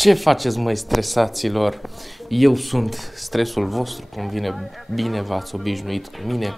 Ce faceți, măi, stresaților? Eu sunt stresul vostru, cum vine bine v-ați obișnuit cu mine.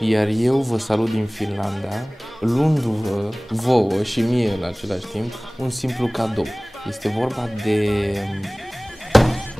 Iar eu vă salut din Finlanda, luându-vă vouă și mie în același timp un simplu cadou. Este vorba de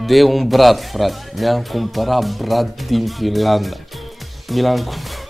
de un brad, frate. Mi-am cumpărat brad din Finlanda. Mi l-am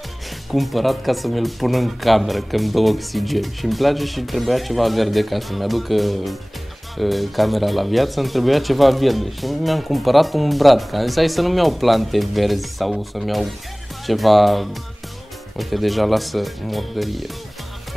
cumpărat ca să mi-l pun în cameră, că îmi dă oxigen. Și îmi place și trebuia ceva verde ca să-mi aducă uh, camera la viață, îmi trebuia ceva verde. Și mi-am cumpărat un brad, că am zis, hai să nu-mi iau plante verzi sau să-mi iau ceva... Uite, deja lasă mordărie.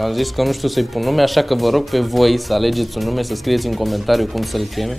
Am zis că nu știu să-i pun nume, așa că vă rog pe voi să alegeți un nume, să scrieți în comentariu cum să-l cheme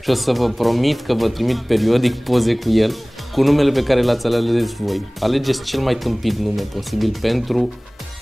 și o să vă promit că vă trimit periodic poze cu el, cu numele pe care l-ați ales voi. Alegeți cel mai tâmpit nume posibil pentru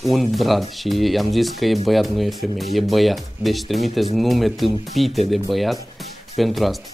un brad și i-am zis că e băiat, nu e femeie, e băiat. Deci trimiteți nume tâmpite de băiat pentru asta.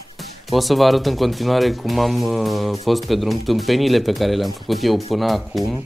O să vă arăt în continuare cum am uh, fost pe drum, tâmpenile pe care le-am făcut eu până acum,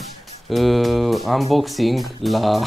uh, unboxing la,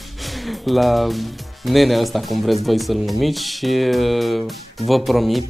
la nenea ăsta, cum vreți voi să-l numiți și vă promit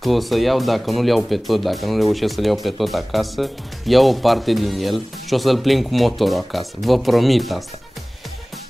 că o să iau, dacă nu-l iau pe tot, dacă nu reușesc să-l iau pe tot acasă, iau o parte din el și o să-l plin cu motorul acasă. Vă promit asta.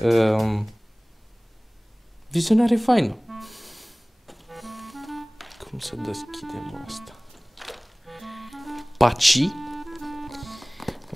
Um, vizionare faină. Cum să deschidem asta? Paci.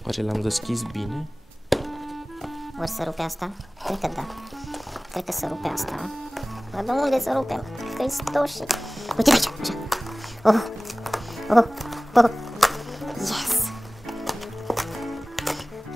Oare l-am deschis bine? O să rupe asta? Cred că da. Cred că să rupe asta. Dar de unde să rupem? Cristoși. Uite aici, așa. Oh, oh, oh. Yes.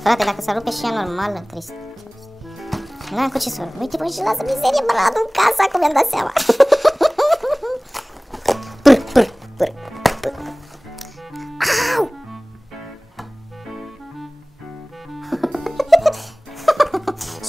Frate, dacă s-ar rupe și ea normală, Crist. N-am cu ce să rup. Uite, băi, și lasă mizerie bradul în casa, cum mi-am dat seama. pâr, pâr, pâr, pâr. Au!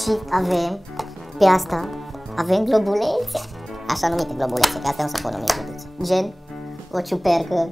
și avem pe asta avem globulețe, așa numite globulețe, că astea nu se pot numi globulețe. Gen, o ciupercă.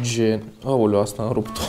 Gen, aoleu, asta am rupt-o.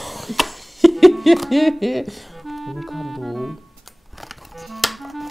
un cadou.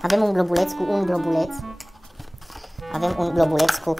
Avem un globuleț cu un globuleț. Avem un globuleț cu...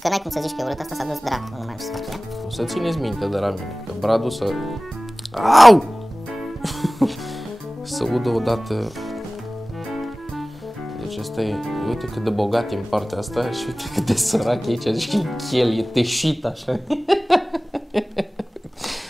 Că n-ai cum să zici că e urât, asta s-a dus dracu, nu mai știu să fac Să țineți minte de la mine, că bradul să... Au! să udă odată deci asta e, uite cât de bogat e în partea asta și uite cât de sărac e aici, deci chel, e teșit așa.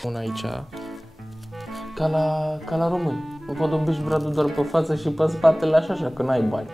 Una aici, ca la, ca la români. Nu pot îmbiși bradul doar pe față și pe spatele așa, așa, că n-ai bani.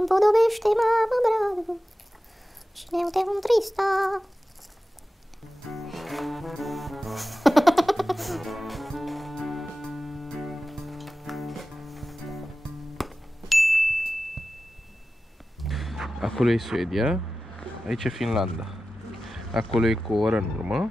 Împodobește, mamă, bradul, și eu te un trista. Acolo e Suedia, aici e Finlanda. Acolo e cu o oră în urmă,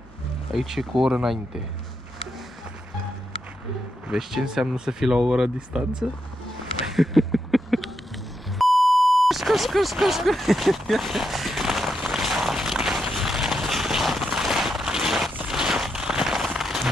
aici e cu o oră înainte. Vezi ce înseamnă să fii la o oră distanță? scur, scur, scur, scur.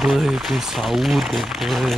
Băi, cum se aude, băi.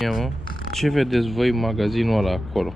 Ia mă, ce vedeți voi în magazinul ăla acolo?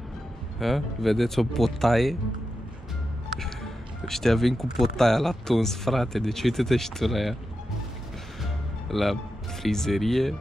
A? Vedeți o potaie? Ăștia vin cu potaia la tuns, frate, deci uite-te și tu la ea. La frizerie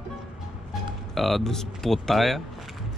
a adus potaia.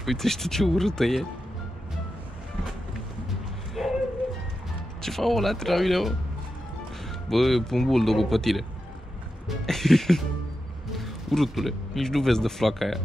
Uite și tu ce urâtă e. Ce fac o la mine, mă? Bă, pun bulldog pe tine. Urâtule, nici nu vezi de floaca aia.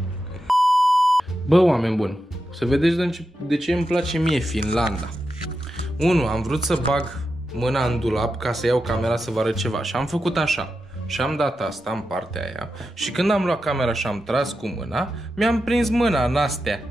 Bă, oameni buni, să vedeți de ce, de ce îmi place mie Finlanda. 1. Am vrut să bag mâna în dulap ca să iau camera să vă arăt ceva și am făcut așa. Și am dat asta în partea aia și când am luat camera și am tras cu mâna, mi-am prins mâna în astea.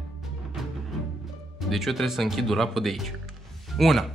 Deci eu trebuie să închid dulapul de aici. Una.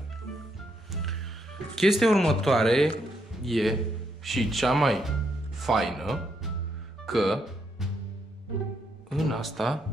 Chestia următoare e și cea mai faină că în asta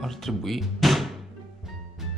ar trebui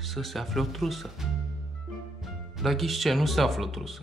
să se afle o trusă. Dar ghiși ce? Nu se află o trusă.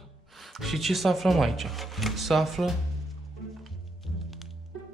Și ce să aflăm aici? Se află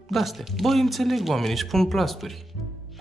de-astea. Bă, înțeleg oamenii, își pun plasturi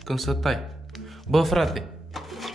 când să tai. Bă, frate,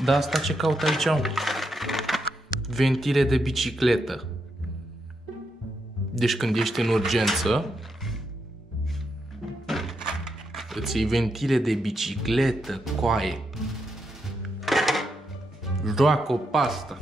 da asta ce caut aici, mă? Ventile de bicicletă. Deci când ești în urgență, îți iei ventile de bicicletă, coaie. Joacă o pasta.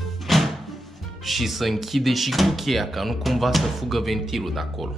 Și să închide și cu cheia, ca nu cumva să fugă ventilul de acolo.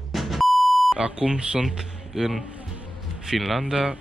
Acum sunt în Finlanda,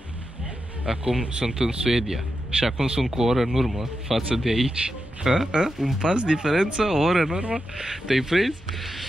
acum sunt în Suedia și acum sunt cu o oră în urmă față de aici. Ha? Ha? Un pas diferență, o oră în urmă? Te-ai prins?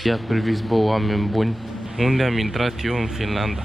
Ia priviți, bă, oameni buni, unde am intrat eu în Finlanda?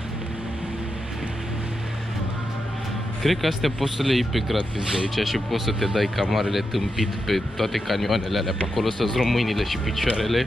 Cred că astea poți să le iei pe gratis de aici și poți să te dai camarele tâmpit pe toate canioanele alea pe acolo, să-ți mâinile și picioarele.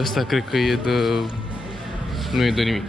Asta cred că e de... nu e de nimic.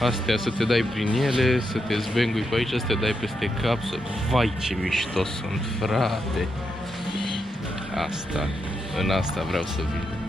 Astea să te dai prin ele, să te zbengui pe aici, să te dai peste cap, să... Vai ce mișto sunt, frate! Asta, în asta vreau să vin.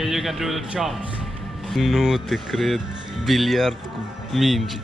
Yeah, you can do the jumps. Nu te cred. Biliard cu mingi.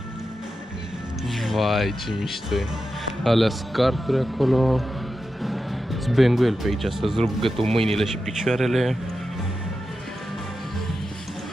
Vai, ce mișto e. Alea scarpuri acolo. Zbenguel pe aici, să-ți rup gâtul mâinile și picioarele.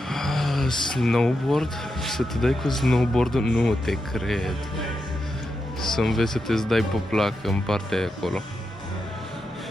Ah, Snowboard? Să te dai cu snowboard Nu te cred. Să înveți să te dai pe placă în partea aia acolo.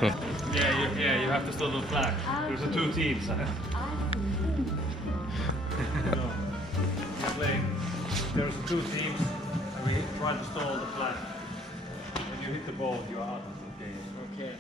Yeah, you, yeah, you have to start the flag. There's a two teams. Huh? no. Playing. There's two teams, and we try to stall the flag. When you hit the ball, you're out of the game. Okay.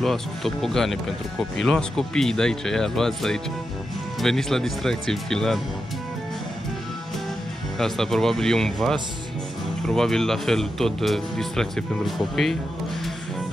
Luați cu topogane pentru copii. Luați copiii de aici, ia, luați aici. Veniți la distracție în Finlanda. Asta probabil e un vas. Probabil la fel tot de distracție pentru copii.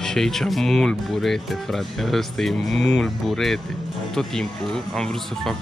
Și aici mult burete, frate. Asta e mult burete. Tot timpul am vrut să fac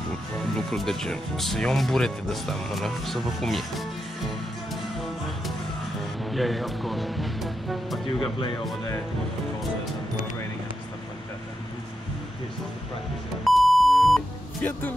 lucruri de gen. Să iau un burete de ăsta în mână, să văd cum e. Yeah, yeah, of course. But you can play over there with the courses and training and stuff like that. And this is the practice. Iată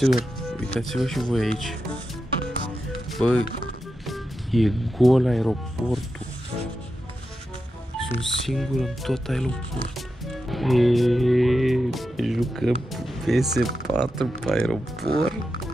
Uitați-vă, uitați-vă și voi aici. Bă, e gol aeroportul. Sunt singur în tot aeroportul. E, jucăm PS4 pe aeroport.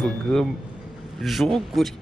Băgăm jocuri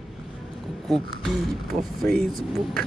cu copii pe Facebook.